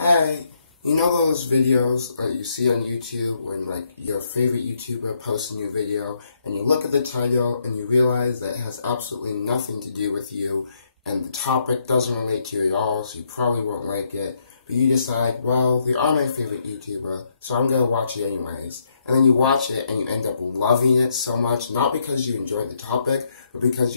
Hey, you know those videos that you see on YouTube when like your favorite YouTuber posts a new video and you look at the title and you realize that it has absolutely nothing to do with you and the topic doesn't relate to you at all so you probably won't like it but you decide, well, they are my favorite YouTuber so I'm to watch it anyways. And then you watch it and you end up loving it so much, not because you enjoyed the topic, but because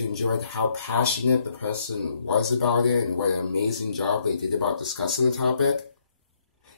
you enjoyed how passionate the person was about it and what an amazing job they did about discussing the topic.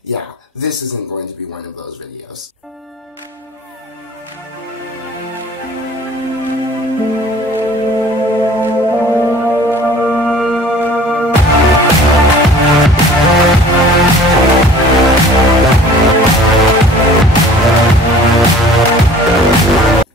Yeah, this isn't going to be one of those videos.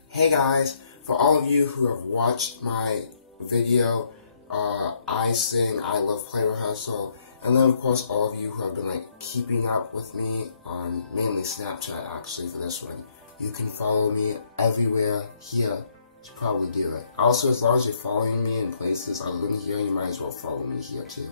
Hey guys, for all of you who have watched my video, uh, I sing I Love Play Rehearsal, and then of course all of you who have been like keeping up with me on mainly Snapchat actually for this one, you can follow me everywhere here to probably do it. Also, as long as you're following me in places other than here, you might as well follow me here too,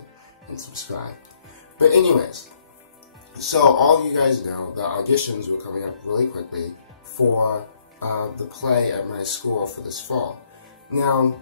and subscribe. But anyways, so all of you guys know the auditions were coming up really quickly for uh, the play at my school for this fall. Now,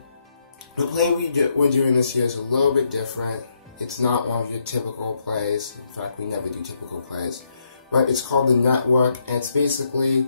the play we do, we're doing this year is a little bit different. It's not one of your typical plays. In fact, we never do typical plays. But it's called The Network, and it's basically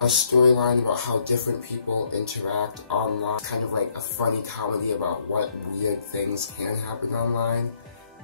a storyline about how different people interact online. Kind of like a funny comedy about what weird things can happen online.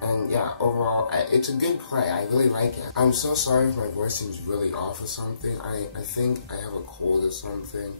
And yeah, overall, I, it's a good play. I really like it. I'm so sorry if my voice seems really off or something. I, I think I have a cold or something.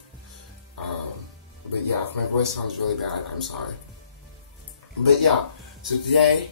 Um, but yeah, if my voice sounds really bad, I'm sorry. But yeah, so today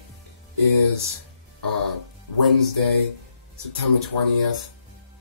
is uh, Wednesday, September 20th.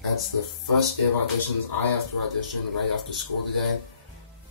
That's the first day of auditions. I have to audition right after school today.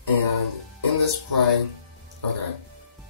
And in this play, okay,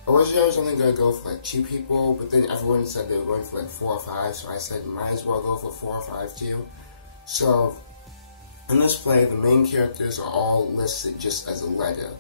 Originally, I was only going to go for like two people, but then everyone said they were going for like four or five, so I said might as well go for four or five too. So, in this play, the main characters are all listed just as a letter.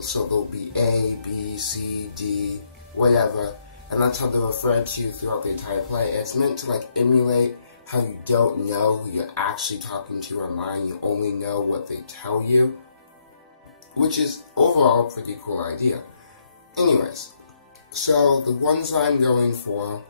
So there'll be A, B, C, D, whatever, and that's how they're referred to throughout the entire play. It's meant to like emulate how you don't know who you're actually talking to online, you only know what they tell you, which is overall a pretty cool idea. Anyways, so the ones I'm going for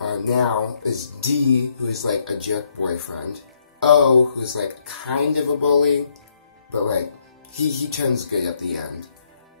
uh, now is D, who is like a jerk boyfriend. O, who's like kind of a bully, but like he he turns good at the end.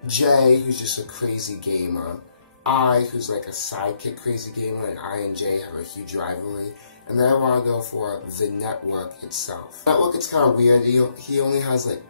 J, who's just a crazy gamer. I, who's like a sidekick crazy gamer, and I and J have a huge rivalry. And then I want to go for the network itself. Network, it's kind of weird. He, he only has like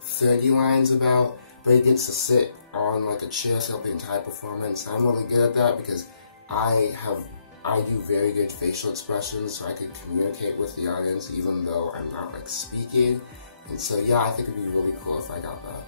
30 lines about, but he gets to sit on like a chair throughout the entire performance. I'm really good at that because I have I do very good facial expressions so I could communicate with the audience even though I'm not like speaking. And so yeah, I think it'd be really cool if I got that.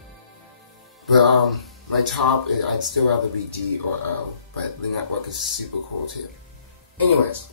But um, my top, eh, I'd still rather be D or O, but the network is super cool too. Anyways,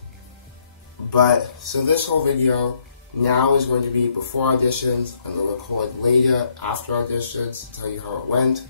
but so this whole video now is going to be before auditions. I'm going to record later after auditions to tell you how it went.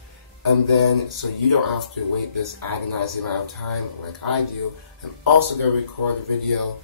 And then, so you don't have to wait this agonizing amount of time like I do, I'm also going to record a video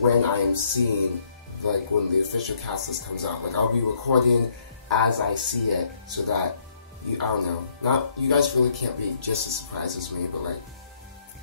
when I am seeing, like when the official cast list comes out. Like I'll be recording as I see it so that, I don't know, not, you guys really can't be just as surprised as me, but like,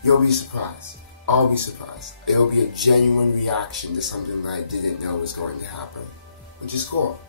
you'll be surprised. I'll be surprised. It'll be a genuine reaction to something that I didn't know was going to happen, which is cool.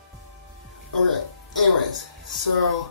Okay, anyways, so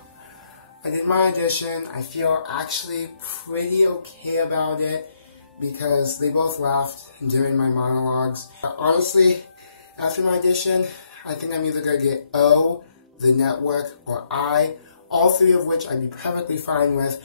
I did my audition. I feel actually pretty okay about it because they both laughed during my monologues. Honestly, after my audition, I think I'm either to get O, the network, or I, all three of which I'd be perfectly fine with.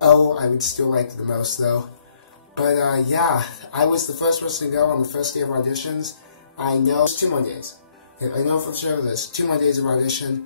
O, I would still like the most though. But uh, yeah, I was the first person to go on the first day of auditions. I know, it's two more days. I know for sure there's two more days of audition.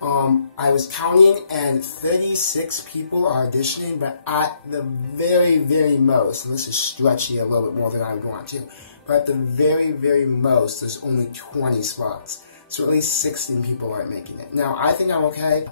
Um, I was counting and 36 people are auditioning, but at the very, very most, and this is stretchy a little bit more than I would want to, but at the very, very most, there's only 20 spots. So at least 16 people aren't making it. Now, I think I'm okay.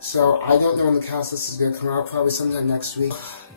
So I don't know when the cast list is going to come out, probably sometime next week.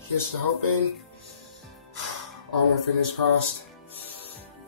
Here's to hoping. All my fingers crossed.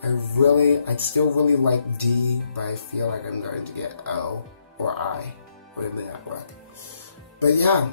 I really, I still really like D, but I feel like I'm going to get O or I, whatever that work. But yeah,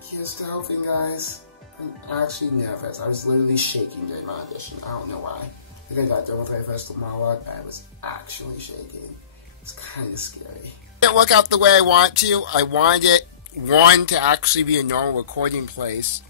here's to hoping, guys. I'm actually nervous. I was literally shaking during my audition. I don't know why. I think I got done with my first monologue, I was actually shaking. It's kind of scary. Didn't work out the way I want to. I wanted it, one, to actually be a normal recording place,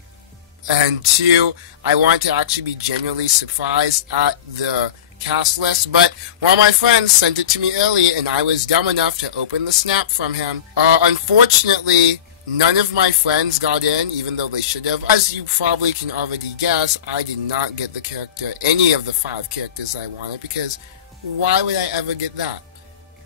and two, I want to actually be genuinely surprised at the cast list, but one of my friends sent it to me early, and I was dumb enough to open the snap from him. Uh, unfortunately, none of my friends got in, even though they should have. As you probably can already guess, I did not get the character, any of the five characters I wanted, because why would I ever get that?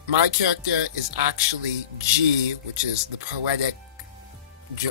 My character is actually G, which is the poetic,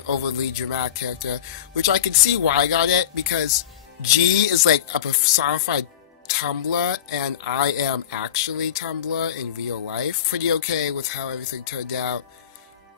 overly dramatic character, which I can see why I got it, because G is like a personified Tumblr, and I am actually Tumblr in real life. Pretty okay with how everything turned out,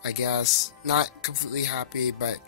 I guess. Not completely happy, but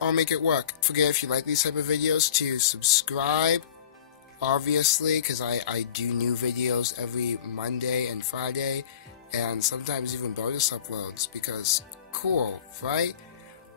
I'll make it work. Forget if you like these type of videos to subscribe, obviously, because I, I do new videos every Monday and Friday, and sometimes even bonus uploads, because cool, right?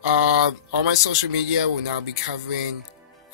Uh, all my social media will now be covering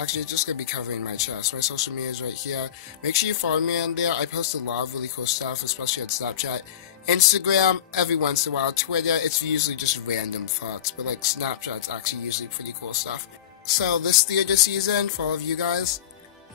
Actually, just going to be covering my chest. My social media is right here. Make sure you follow me on there. I post a lot of really cool stuff, especially on Snapchat. Instagram, every once in a while. Twitter, it's usually just random thoughts. But like Snapchat's actually usually pretty cool stuff. So this theater season, for all of you guys,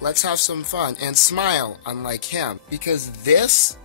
let's have some fun. And smile, unlike him. Because this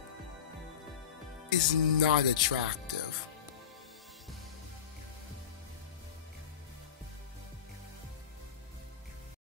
is not attractive.